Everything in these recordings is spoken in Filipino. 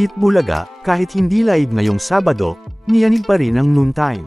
Eat Bulaga, kahit hindi live ngayong Sabado, niyanig pa rin ang noontime.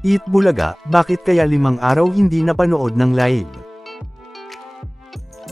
Eat Bulaga, bakit kaya limang araw hindi napanood ng live?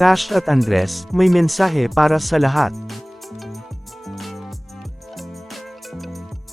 Tash at Andres, may mensahe para sa lahat.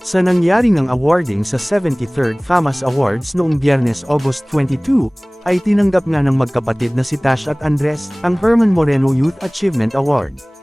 Sa nangyari ng awarding sa 73rd FAMAS Awards noong Biyernes August 22, ay tinanggap nga ng magkapatid na si Tash at Andres, ang Herman Moreno Youth Achievement Award.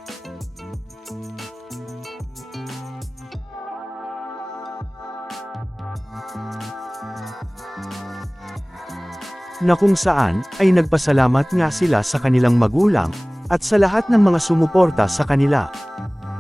Na kung saan, ay nagpasalamat nga sila sa kanilang magulang, at sa lahat ng mga sumuporta sa kanila.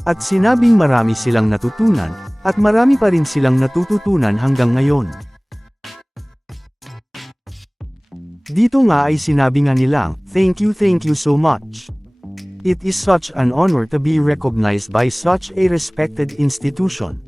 At sinabing marami silang natutunan, at marami pa rin silang natututunan hanggang ngayon. Dito nga ay sinabi nga nilang, thank you thank you so much. It is such an honor to be recognized by such a respected institution.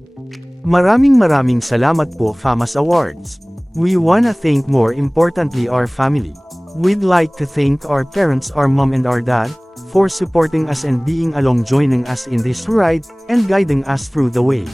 Maraming maraming salamat po FAMAS Awards. We wanna thank more importantly our family. We'd like to thank our parents our mom and our dad, for supporting us and being along joining us in this ride, and guiding us through the way.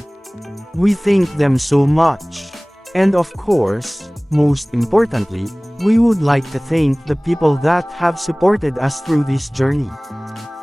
We thank them so much. And of course, most importantly, we would like to thank the people that have supported us through this journey.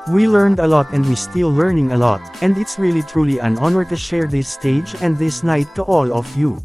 We learned a lot and we still learning a lot, and it's really truly an honor to share this stage and this night to all of you.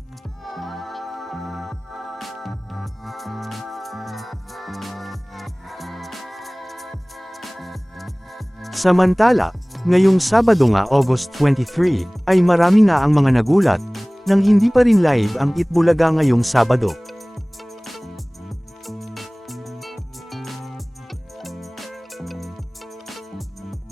Samantala, ngayong Sabado nga August 23, ay marami nga ang mga nagulat, nang hindi pa rin live ang Itbulaga ngayong Sabado.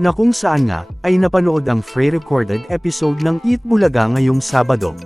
Na kung saan nga, ay napanood ang pre-recorded episode ng Eat Bulaga ngayong Sabado.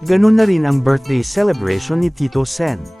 Ganon na rin ang birthday celebration ni Tito Sen.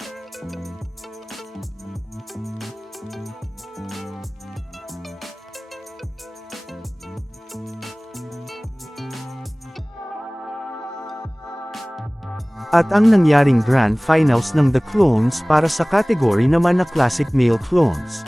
At ang nangyaring grand finals ng The Clones para sa category naman na Classic Male Clones.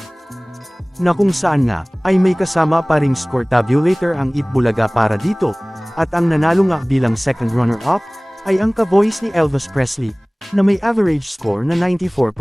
Na kung saan nga, ay may kasama pa ring score tabulator ang Itbulaga para dito, at ang nanalo nga bilang second runner-up, ay ang ka-voice ni Elvis Presley, na may average score na 94%.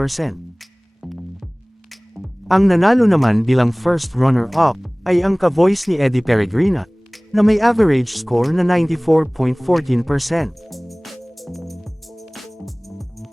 Ang nanalo naman bilang first runner-up, ay ang ka-voice ni Eddie Peregrina, na may average score na 94.14%.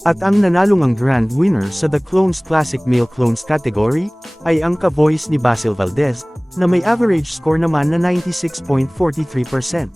At ang nanalo ng grand winner sa The Clones Classic Male Clones category, ay ang ka-voice ni Basil Valdez, na may average score naman na 96.43%.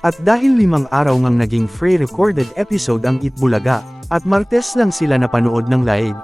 At dahil limang araw ngang naging free-recorded episode ang Itbulaga, at Martes lang sila napanood ng live,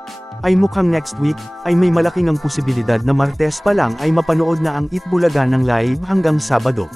ay mukhang next week, ay may malaking ang posibilidad na Martes pa lang ay mapanood na ang Itbulaga ng live hanggang Sabado.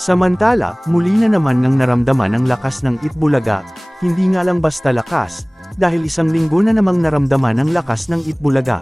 Samantala, muli na naman ng naramdaman ang lakas ng Itbulaga, hindi nga lang basta lakas, dahil isang linggo na namang naramdaman ang lakas ng Itbulaga.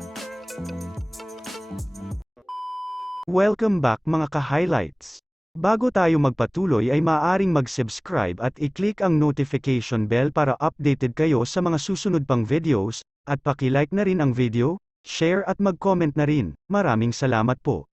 Welcome back mga ka-highlights. Bago tayo magpatuloy ay maaaring mag-subscribe at i-click ang notification bell para updated kayo sa mga susunod pang videos, at paki-like na rin ang video, share at mag-comment na rin. Maraming salamat po.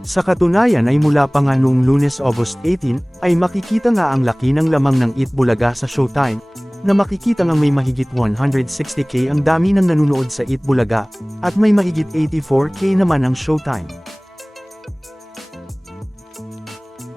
Sa katunayan ay mula pa nga noong lunes August 18, ay makikita nga ang laki ng lamang ng Itbulaga sa Showtime, na makikita nga may mahigit 160k ang dami ng nanunood sa Itbulaga, at may mahigit 84k naman ang Showtime.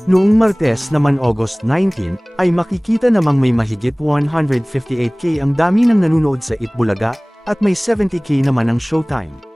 Noong Martes naman August 19, ay makikita namang may mahigit 158k ang dami ng nanunood sa Itbulaga, at may 70k naman ang Showtime.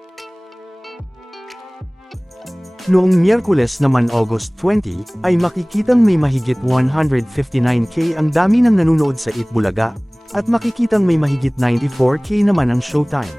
Noong Miyerkules naman August 20, ay makikitang may mahigit 159k ang dami ng nanunood sa Itbulaga, at makikitang may mahigit 94k naman ang Showtime.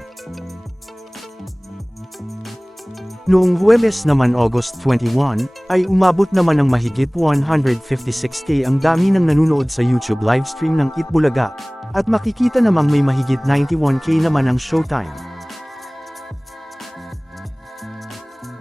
Noong Huwebes naman August 21, ay umabot naman ng mahigit 156k ang dami ng nanonood sa YouTube livestream ng Itbulaga, at makikita namang may mahigit 91k naman ang showtime.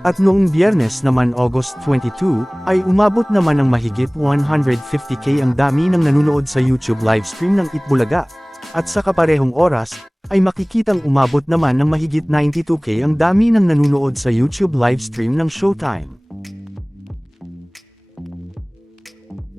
At noong biyernes naman August 22, ay umabot naman ng mahigit 150k ang dami ng nanonood sa YouTube livestream ng Itbulaga. At sa kaparehong oras, ay makikitang umabot naman ng mahigit 92k ang dami ng nanonood sa YouTube livestream ng Showtime.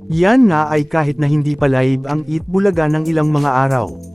Yan nga ay kahit na hindi pa live ang Eat Bulaga ng ilang mga araw.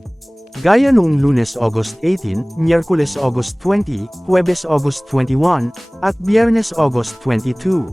Gaya noong Lunes August 18, Miyerkules August 20, Huwebes August 21, at Biyernes August 22.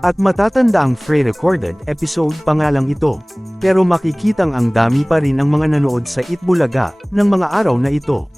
At matatanda ang pre-recorded episode pa nga lang ito. Pero makikitang ang dami pa rin ang mga nanood sa Itbulaga ng mga araw na ito.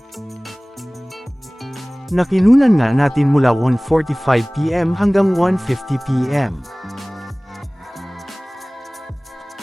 Nakinunan nga natin mula 1.45pm hanggang 1.50pm.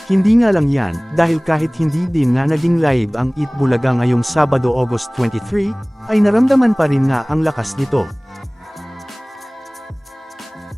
Hindi nga lang yan, dahil kahit hindi din nga naging live ang Itbulaga ngayong Sabado August 23, ay naramdaman pa rin nga ang lakas nito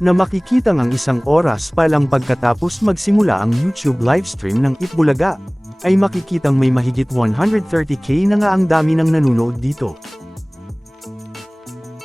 na makikita ang isang oras pa lang pagkatapos magsimula ang YouTube livestream ng Itbulaga, ay makikitang may mahigit 130k na nga ang dami ng nanonood dito.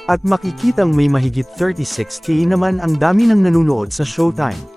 At makikitang may mahigit 36k naman ang dami ng nanonood sa Showtime.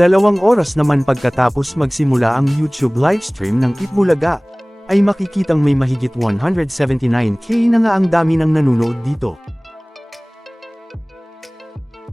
Dalawang oras naman pagkatapos magsimula ang YouTube livestream ng Itbulaga, ay makikitang may mahigit 179k na nga ang dami ng nanonood dito.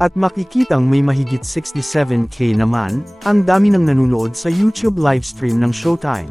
At makikitang may mahigit 67k naman, ang dami ng nanonood sa YouTube livestream ng Showtime.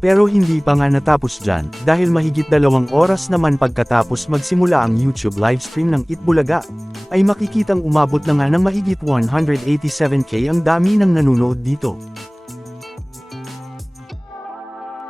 Pero hindi pa nga natapos dyan, dahil mahigit dalawang oras naman pagkatapos magsimula ang YouTube livestream ng Itbulaga, ay makikitang umabot na nga ng mahigit 187k ang dami ng nanonood dito.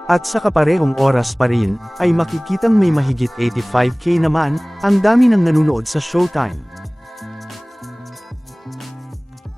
At sa kaparehong oras pa rin, ay makikitang may mahigit 85k naman, ang dami ng nanonood sa Showtime.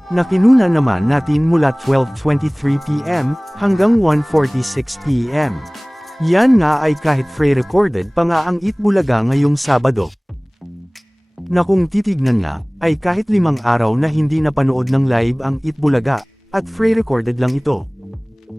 Nakinuna naman natin mula 12.23pm, hanggang 1.46pm. Yan nga ay kahit pre-recorded pa nga ang Itbulaga ngayong Sabado. Na kung titignan nga, ay kahit limang araw na hindi napanood ng live ang Itbulaga, at pre-recorded lang ito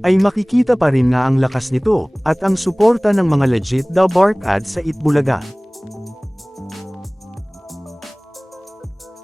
ay makikita pa rin nga ang lakas nito, at ang suporta ng mga legit daw bark ads sa Itbulaga.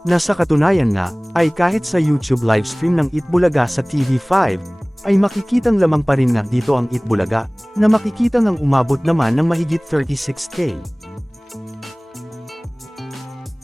Nasa katunayan nga, ay kahit sa YouTube livestream ng Itbulaga sa TV5, ay makikitang lamang pa rin nga dito ang Itbulaga, na makikita ng umabot naman ng mahigit 36k.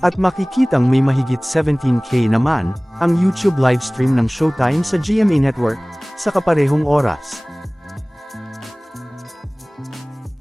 At makikitang may mahigit 17k naman, ang YouTube livestream ng Showtime sa GMA Network, sa kaparehong oras.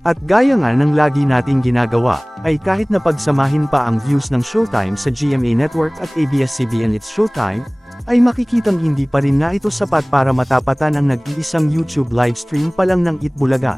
At gaya nga ng lagi nating ginagawa, ay kahit na pagsamahin pa ang views ng Showtime sa GMA Network at ABS-CBN It's Showtime, ay makikitang hindi pa rin nga ito sapat para matapatan ang nag-iisang YouTube livestream pa lang ng Itbulaga.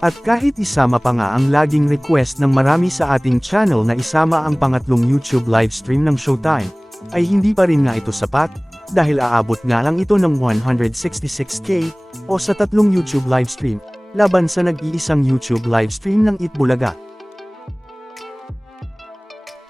At kahit isama pa nga ang laging request ng marami sa ating channel na isama ang pangatlong YouTube livestream ng Showtime, ay hindi pa rin nga ito sapat, dahil aabot nga lang ito ng 166k, o sa tatlong YouTube livestream, laban sa nag-iisang YouTube livestream ng Itbulaga.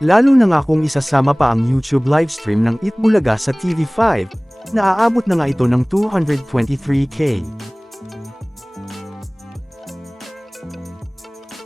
Lalo na nga kung isasama pa ang YouTube livestream ng Itbulaga sa TV5, na aabot na nga ito ng 223k.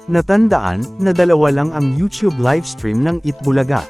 Natandaan na dalawa lang ang YouTube livestream ng Itbulaga.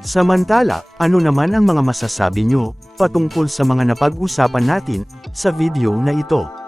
Samantala, ano naman ang mga masasabi nyo patungkol sa mga napag-usapan natin sa video na ito?